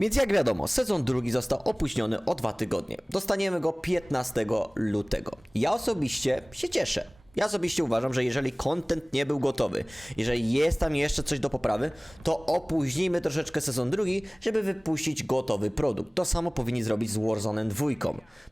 Więc jak wiadomo, sezon drugi został opóźniony o dwa tygodnie. Dostaniemy go 15 lutego. Ja osobiście się cieszę. Ja osobiście uważam, że jeżeli content nie był gotowy, jeżeli jest tam jeszcze coś do poprawy, to opóźnijmy troszeczkę sezon drugi, żeby wypuścić gotowy produkt. To samo powinni zrobić z Warzone 2.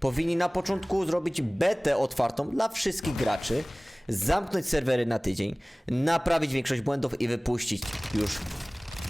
Powinni na początku zrobić betę otwartą dla wszystkich graczy, zamknąć serwery na tydzień, naprawić większość błędów i wypuścić już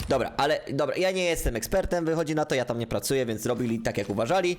Dobra, ale dobra, ja nie jestem ekspertem, wychodzi na to, ja tam nie pracuję, więc zrobili tak jak uważali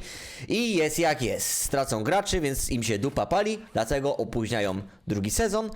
i jest jak jest. Stracą graczy, więc im się dupa pali, dlatego opóźniają drugi sezon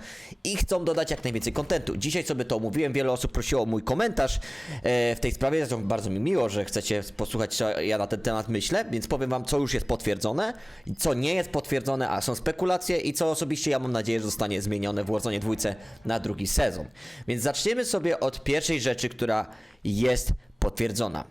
i chcą dodać jak najwięcej kontentu. Dzisiaj sobie to omówiłem, wiele osób prosiło o mój komentarz e, w tej sprawie, zresztą bardzo mi miło, że chcecie posłuchać, co ja na ten temat myślę, więc powiem wam, co już jest potwierdzone, co nie jest potwierdzone, a są spekulacje i co osobiście ja mam nadzieję, że zostanie zmienione w Warzone dwójce na drugi sezon. Więc zaczniemy sobie od pierwszej rzeczy, która jest potwierdzona.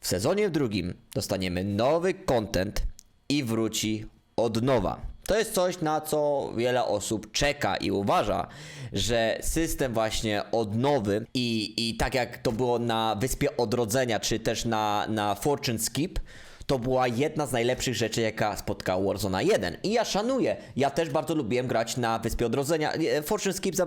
W sezonie drugim dostaniemy nowy content i wróci od nowa. To jest coś, na co wiele osób czeka i uważa, że system właśnie odnowy i, i tak jak to było na Wyspie Odrodzenia, czy też na, na Fortune Skip, to była jedna z najlepszych rzeczy, jaka spotkała Warzone 1. I ja szanuję. Ja też bardzo lubiłem grać na Wyspie Odrodzenia. Nie, Fortune Skip za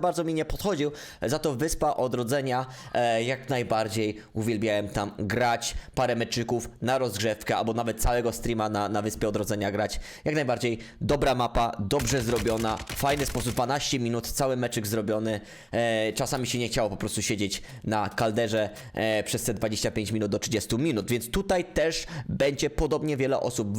bardzo mi nie podchodził, za to Wyspa Odrodzenia e, jak najbardziej uwielbiałem tam grać parę meczyków na rozgrzewkę, albo nawet całego streama na, na Wyspie Odrodzenia grać. Jak najbardziej dobra mapa, dobrze zrobiona, fajny sposób, 12 minut, cały meczyk zrobiony. E, czasami się nie chciało po prostu siedzieć na kalderze e, przez te 25 minut do 30 minut, więc tutaj też będzie podobnie wiele osób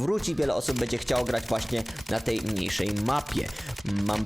wróci, wiele osób będzie chciało grać właśnie na tej mniejszej mapie. Mam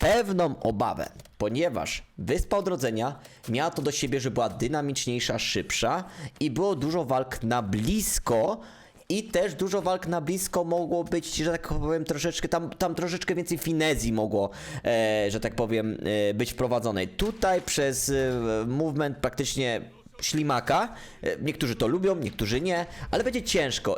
pewną obawę, ponieważ Wyspa Odrodzenia miała to do siebie, że była dynamiczniejsza, szybsza i było dużo walk na blisko, i też dużo walk na blisko mogło być, że tak powiem, troszeczkę, tam, tam troszeczkę więcej finezji mogło, e, że tak powiem, e, być wprowadzonej. Tutaj przez e, movement praktycznie ślimaka. E, Niektórzy to lubią, niektórzy nie, ale będzie ciężko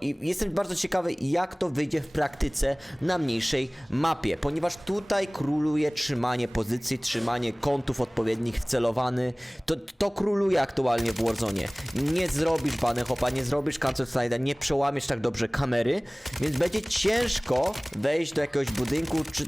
i jestem bardzo ciekawy, jak to wyjdzie w praktyce na mniejszej mapie, ponieważ tutaj króluje trzymanie pozycji, trzymanie kątów odpowiednich, wcelowany. To, to króluje aktualnie w Warzone. Nie zrobisz bany hopa, nie zrobisz cancel slide'a, nie przełamiesz tak dobrze kamery, więc będzie ciężko wejść do jakiegoś budynku, czy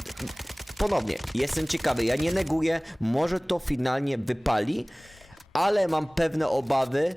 ponownie, jestem ciekawy, ja nie neguję, może to finalnie wypali, ale mam pewne obawy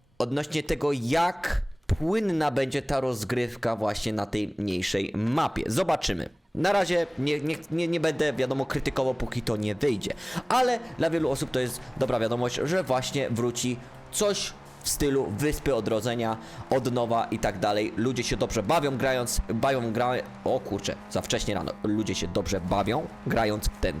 odnośnie tego, jak płynna będzie ta rozgrywka właśnie na tej mniejszej mapie. Zobaczymy. Na razie nie, nie, nie, nie będę, wiadomo, krytykował, póki to nie wyjdzie. Ale dla wielu osób to jest dobra wiadomość, że właśnie wróci coś w stylu Wyspy Odrodzenia, od nowa i tak dalej. Ludzie się dobrze bawią grając, bawią gra... O kurczę, za wcześnie rano. Ludzie się dobrze bawią grając w ten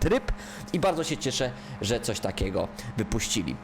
tryb i bardzo się cieszę, że coś takiego wypuścili.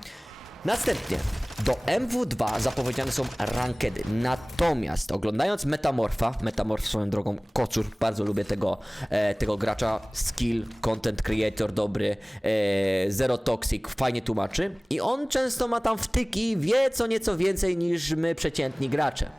Następnie do MW2 zapowiedziane są rankedy. Natomiast oglądając Metamorfa, Metamorf swoją drogą kocur, bardzo lubię tego, e, tego gracza, skill, content creator dobry, e, zero toxic, fajnie tłumaczy i on często ma tam wtyki, wie co nieco więcej niż my przeciętni gracze.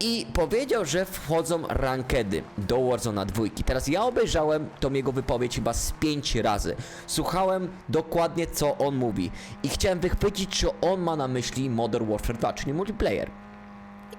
I powiedział, że wchodzą rankedy do Warzona dwójki. Teraz ja obejrzałem tą jego wypowiedź chyba z pięć razy. Słuchałem dokładnie co on mówi i chciałem wychwycić, czy on ma na myśli Modern Warfare 2, czyli multiplayer.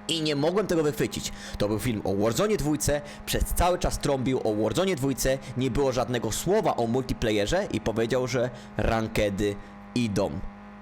I nie mogłem tego wychwycić. To był film o Warzone dwójce, przez cały czas trąbił o Warzone dwójce, nie było żadnego słowa o multiplayerze i powiedział, że rankedy idą.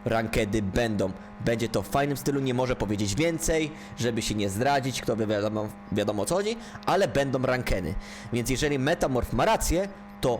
Rankedy będą. Będzie to w fajnym stylu, nie może powiedzieć więcej, żeby się nie zdradzić, kto wie wiadomo, wiadomo o co chodzi, ale będą rankedy. Więc jeżeli Metamorph ma rację, to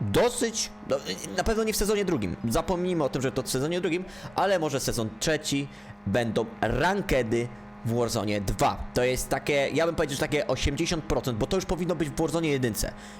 dosyć, no, na pewno nie w sezonie drugim, zapomnijmy o tym, że to w sezonie drugim, ale może sezon trzeci będą rankedy w Warzone 2. To jest takie, ja bym powiedział, że takie 80%, bo to już powinno być w Warzone 1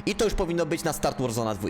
i to już powinno być na start Warzone 2.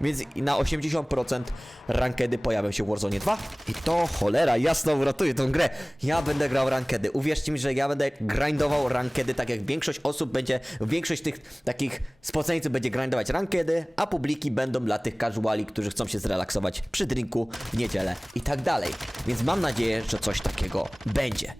Więc na 80% rankedy pojawią się w Warzone 2 i to cholera jasno uratuje tą grę. Ja będę grał rankedy. Uwierzcie mi, że ja będę grindował rankedy tak jak większość osób będzie, większość tych takich spoceńców będzie grindować rankedy, a publiki będą dla tych casuali, którzy chcą się zrelaksować przy drinku w niedzielę i tak dalej. Więc mam nadzieję, że coś takiego będzie.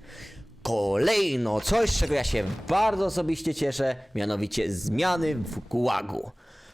Kolejno coś, z czego ja się bardzo osobiście cieszę, mianowicie zmiany w gułagu.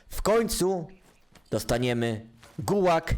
W końcu dostaniemy gułag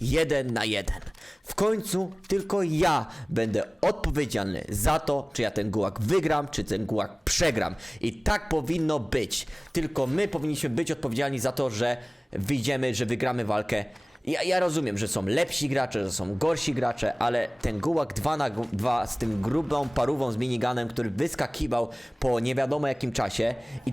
jeden na jeden. W końcu tylko ja będę odpowiedzialny za to, czy ja ten gułak wygram, czy ten gułak przegram. I tak powinno być. Tylko my powinniśmy być odpowiedzialni za to, że wyjdziemy, że wygramy walkę. Ja, ja rozumiem, że są lepsi gracze, że są gorsi gracze, ale ten gułak 2 na 2 z tym grubą parówą z miniganem, który wyskakiwał po nie wiadomo jakim czasie i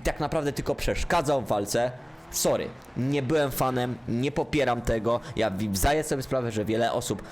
tak naprawdę tylko przeszkadzał w walce. Sorry, nie byłem fanem, nie popieram tego. Ja zdaję sobie sprawę, że wiele osób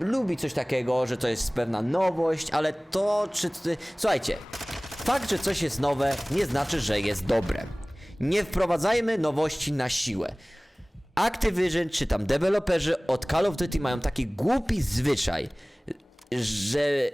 lubi coś takiego, że to jest pewna nowość, ale to czy... Słuchajcie, fakt, że coś jest nowe nie znaczy, że jest dobre. Nie wprowadzajmy nowości na siłę. Activision czy tam deweloperzy od Call of Duty mają taki głupi zwyczaj, że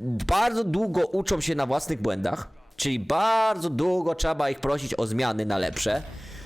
bardzo długo uczą się na własnych błędach, czyli bardzo długo trzeba ich prosić o zmiany na lepsze.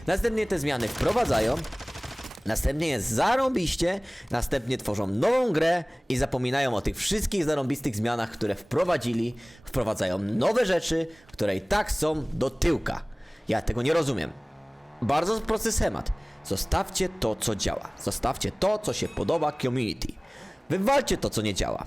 Następnie te zmiany wprowadzają, Następnie jest zarąbiście, następnie tworzą nową grę i zapominają o tych wszystkich zarąbistych zmianach, które wprowadzili, wprowadzają nowe rzeczy, które i tak są do tyłka. Ja tego nie rozumiem. Bardzo prosty schemat. Zostawcie to, co działa. Zostawcie to, co się podoba community. Wywalcie to, co nie działa.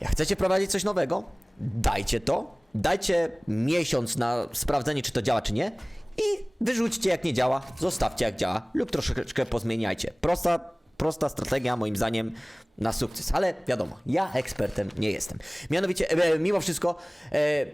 Jak chcecie prowadzić coś nowego, dajcie to. Dajcie miesiąc na sprawdzenie, czy to działa, czy nie. I wyrzućcie, jak nie działa. Zostawcie, jak działa. Lub troszeczkę pozmieniajcie. Prosta, prosta strategia, moim zdaniem, na sukces. Ale wiadomo, ja ekspertem nie jestem. Mianowicie, e, mimo wszystko, e,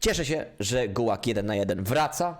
cieszę się, że Gułak 1 na 1 wraca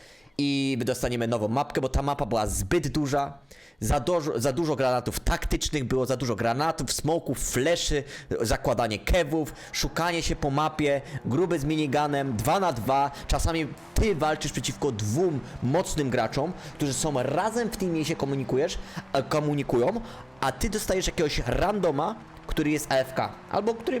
i dostaniemy nową mapkę, bo ta mapa była zbyt duża. Za dużo, za dużo granatów taktycznych było, za dużo granatów, smoków, fleszy, zakładanie kewów, szukanie się po mapie, gruby z miniganem, 2 na 2 Czasami ty walczysz przeciwko dwóm mocnym graczom, którzy są razem w teamie i się komunikujesz, e, komunikują, a ty dostajesz jakiegoś randoma, który jest AFK, albo który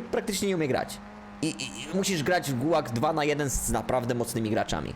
praktycznie nie umie grać. I, i, i musisz grać w gułak 2 na 1 z naprawdę mocnymi graczami.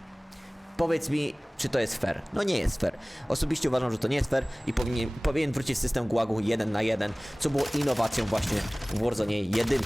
Powiedz mi, czy to jest fair? No nie jest fair. Osobiście uważam, że to nie jest fair i powinien, powinien wrócić system gułagu 1 na 1, co było innowacją właśnie w Warzone 1.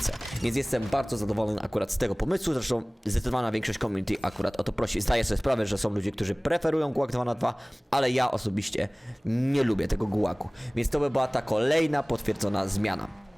Więc jestem bardzo zadowolony akurat z tego pomysłu. Zresztą zdecydowana większość community akurat o to prosi. Zdaję sobie sprawę, że są ludzie, którzy preferują gułag 2 na 2, ale ja osobiście nie lubię tego gułagu. Więc to by była ta kolejna potwierdzona zmiana.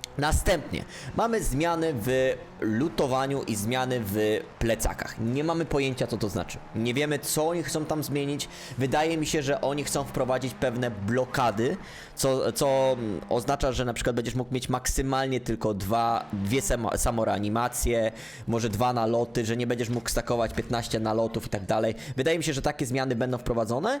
Następnie mamy zmiany w lutowaniu i zmiany w plecakach. Nie mamy pojęcia, co to znaczy. Nie wiemy, co oni chcą tam zmienić. Wydaje mi się, że oni chcą wprowadzić pewne blokady, co, co oznacza, że na przykład będziesz mógł mieć maksymalnie tylko dwa, dwie samo- samoreanimacje, może dwa naloty, że nie będziesz mógł stakować 15 nalotów i tak dalej. Wydaje mi się, że takie zmiany będą wprowadzone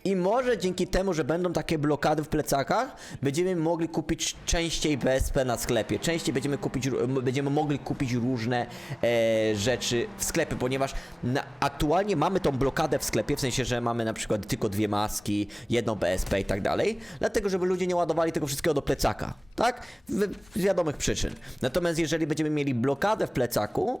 i może dzięki temu, że będą takie blokady w plecakach, będziemy mogli kupić częściej BSP na sklepie. Częściej będziemy kupić, będziemy mogli kupić różne e, rzeczy w sklepie, ponieważ na, aktualnie mamy tą blokadę w sklepie, w sensie, że mamy na przykład tylko dwie maski, jedną BSP i tak dalej, dlatego żeby ludzie nie ładowali tego wszystkiego do plecaka, tak? Z wiadomych przyczyn. Natomiast jeżeli będziemy mieli blokadę w plecaku,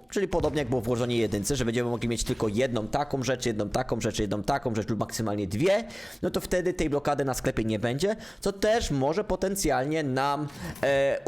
czyli podobnie jak było w Warzone 1, że będziemy mogli mieć tylko jedną taką rzecz, jedną taką rzecz, jedną taką rzecz lub maksymalnie dwie, no to wtedy tej blokady na sklepie nie będzie, co też może potencjalnie nam e,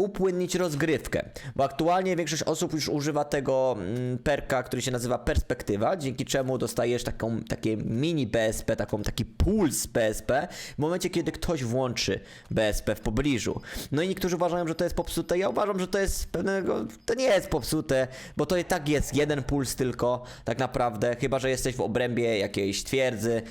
rozgrywkę, bo aktualnie większość osób już używa tego mm, perka, który się nazywa perspektywa, dzięki czemu dostajesz taką, takie mini BSP, taką, taki puls BSP w momencie, kiedy ktoś włączy BSP w pobliżu. No i niektórzy uważają, że to jest popsute, ja uważam, że to jest pewnego, to nie jest popsute, bo to i tak jest jeden puls tylko, tak naprawdę, chyba, że jesteś w obrębie jakiejś twierdzy,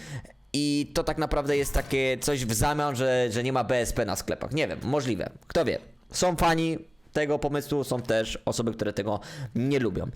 i to tak naprawdę jest takie coś w zamian, że, że nie ma BSP na sklepach. Nie wiem, możliwe. Kto wie. Są fani tego pomysłu, są też osoby, które tego nie lubią.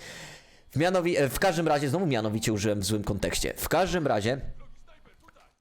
W, mianowi, w każdym razie, znowu mianowicie użyłem w złym kontekście. W każdym razie,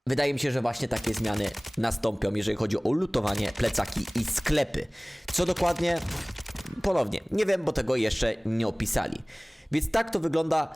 wydaje mi się, że właśnie takie zmiany nastąpią, jeżeli chodzi o lutowanie, plecaki i sklepy. Co dokładnie? Ponownie, nie wiem, bo tego jeszcze nie opisali. Więc tak to wygląda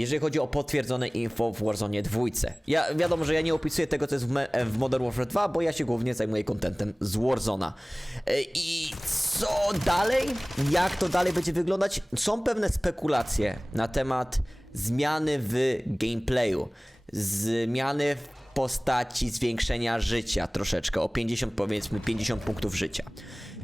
jeżeli chodzi o potwierdzone info w Warzone 2. Ja wiadomo, że ja nie opisuję tego, co jest w, w Modern Warfare 2, bo ja się głównie zajmuję contentem z Warzona. E, I co dalej? Jak to dalej będzie wyglądać? Są pewne spekulacje na temat zmiany w gameplayu, zmiany w postaci zwiększenia życia troszeczkę, o 50 powiedzmy 50 punktów życia.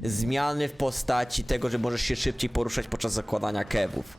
Zmiany w postaci tego, że możesz się szybciej poruszać podczas zakładania kewów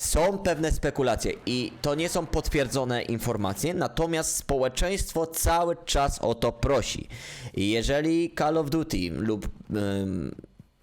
Są pewne spekulacje i to nie są potwierdzone informacje, natomiast społeczeństwo cały czas o to prosi. I jeżeli Call of Duty lub ym,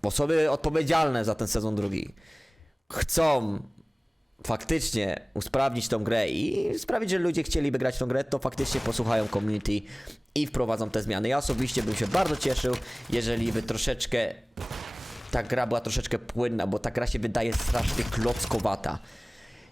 osoby odpowiedzialne za ten sezon drugi chcą faktycznie usprawnić tą grę i sprawić, że ludzie chcieliby grać tą grę, to faktycznie posłuchają community i wprowadzą te zmiany. Ja osobiście bym się bardzo cieszył, jeżeli by troszeczkę ta gra była troszeczkę płynna, bo ta gra się wydaje strasznie klockowata.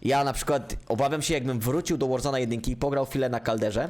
Ja na przykład obawiam się, jakbym wrócił do Warzona 1 i pograł chwilę na kalderze,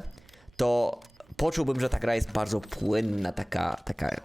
to poczułbym, że ta gra jest bardzo płynna, taka, taka,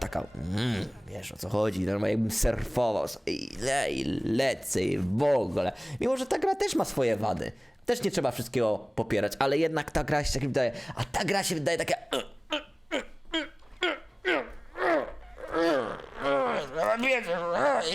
taka, mm, wiesz o co chodzi, normalnie jakbym surfował i, le, i lecę i w ogóle. Mimo, że ta gra też ma swoje wady. Też nie trzeba wszystkiego popierać, ale jednak ta gra się tak wydaje, a ta gra się wydaje taka...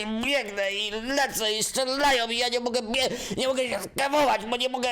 I biegnę i lecę i strzelają i ja nie mogę, bie- nie mogę się skamować, bo nie mogę...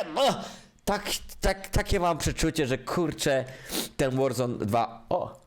Tak, tak, takie mam przeczucie, że kurczę, ten Warzone 2. O!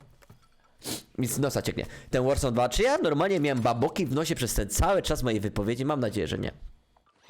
Mi z nosa cieknie. Ten Warzone 2. Czy ja normalnie miałem baboki w nosie przez ten cały czas mojej wypowiedzi? Mam nadzieję, że nie.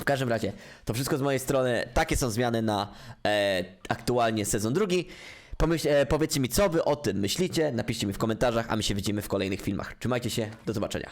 W każdym razie, to wszystko z mojej strony. Takie są zmiany na e, aktualnie sezon drugi. Pomyśl, e, powiedzcie mi, co wy o tym myślicie. Napiszcie mi w komentarzach, a my się widzimy w kolejnych filmach. Trzymajcie się, do zobaczenia.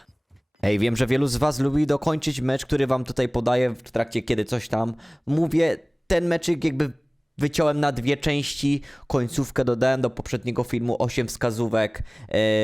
Ej, wiem, że wielu z was lubi dokończyć mecz, który wam tutaj podaję w trakcie, kiedy coś tam mówię. Ten meczyk jakby wyciąłem na dwie części, końcówkę dodałem do poprzedniego filmu, 8 wskazówek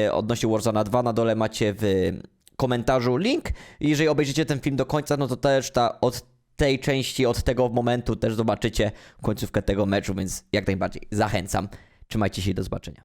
e, odnośnie Warzona 2, na dole macie w komentarzu link. Jeżeli obejrzycie ten film do końca, no to też ta, od tej części, od tego momentu też zobaczycie końcówkę tego meczu, więc jak najbardziej zachęcam. Trzymajcie się i do zobaczenia.